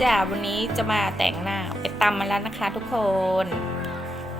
จ้าวันนี้จะมาแต่งหน้าไปตำมาแล้วนะคะทุกคน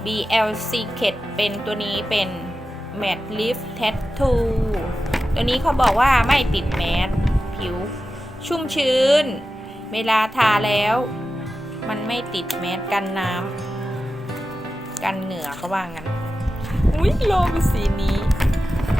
BL Secret เป็นตัวนี้เป็น Matte Lift Tattoo ตัวนี้เขาบอกว่าไม่ติดแมสผิว ชุ่มชื้น เวลาทาแล้ว มันไม่ติดแมสกันน้ำกันเหงื่อเขาว่างั้นอุ้ยโลเป็นสีนี้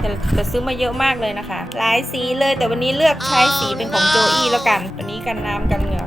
แต่แต่ซื้อมาเยอะมากเลยนะคะ หลายสีเลยแต่วันนี้เลือกใช้สีเป็นของโจอี้แล้วกัน ตัวนี้กันน้ำกันเหงื่อ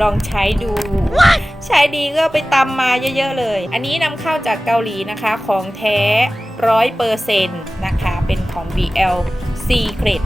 ลองใช้ดู ใช้ดีก็ไปตำมาเยอะๆเลย อันนี้นำเข้าจากเกาหลีนะคะ ของแท้ร้อยเปอร์เซ็นต์นะคะ เป็นของ BL Secret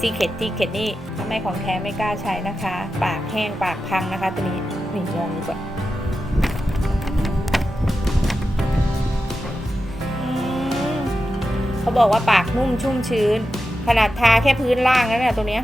Secret Secret นี่ถ้าไม่ของแท้ไม่กล้าใช้นะคะ ปากแห้งปากพังนะคะตัวนี้นี่ลองดูก่อนอืมเขาบอกว่าปากนุ่มชุ่มชื้น ขนาดทาแค่พื้นล่างนั่นแหละตัวเนี้ย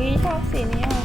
นี่ชอบสีนี้อะ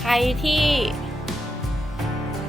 ใครที่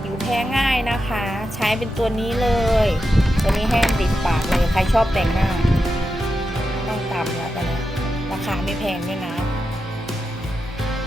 ผิวแพ้ง่ายนะคะ ใช้เป็นตัวนี้เลย ตัวนี้แห้งติดปากเลย ใครชอบแต่งหน้า ต้องตามแล้วกันนะราคาไม่แพงด้วยนะ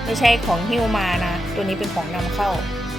ไม่ใช่ของฮิวมานะ ตัวนี้เป็นของนำเข้า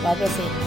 ร้อยเปอร์เซ็นต์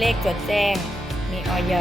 เลขจดแจ้ง มีออย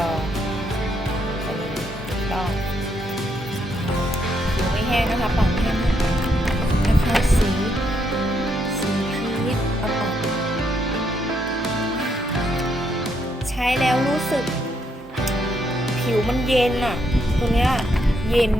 ตัวนี้ถูกต้องผิวไม่แห้งนะคะปากไม่แห้งนะคะสี สีพีชอ่อนๆใช้แล้วรู้สึก ผิวมันเย็นอะตัวเนี้ยเย็น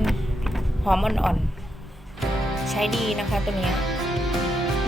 หอมอ่อนๆ ใช้ดีนะคะตัวเนี้ย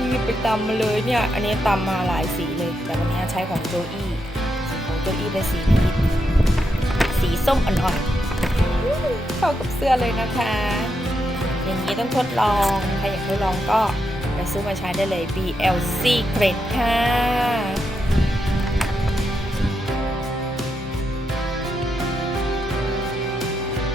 รีบไปตำมาเลยเนี่ย อันนี้ตำมาหลายสีเลย แต่วันนี้ใช้ของโจอี้ ตัวอีเป็นสีพีชสีส้มอ่อนๆเข้ากับเสื้อเลยนะคะ อย่างนี้ต้องทดลอง ใครอยากทดลองก็ไปซื้อมาใช้ได้เลย BL Secret ค่ะ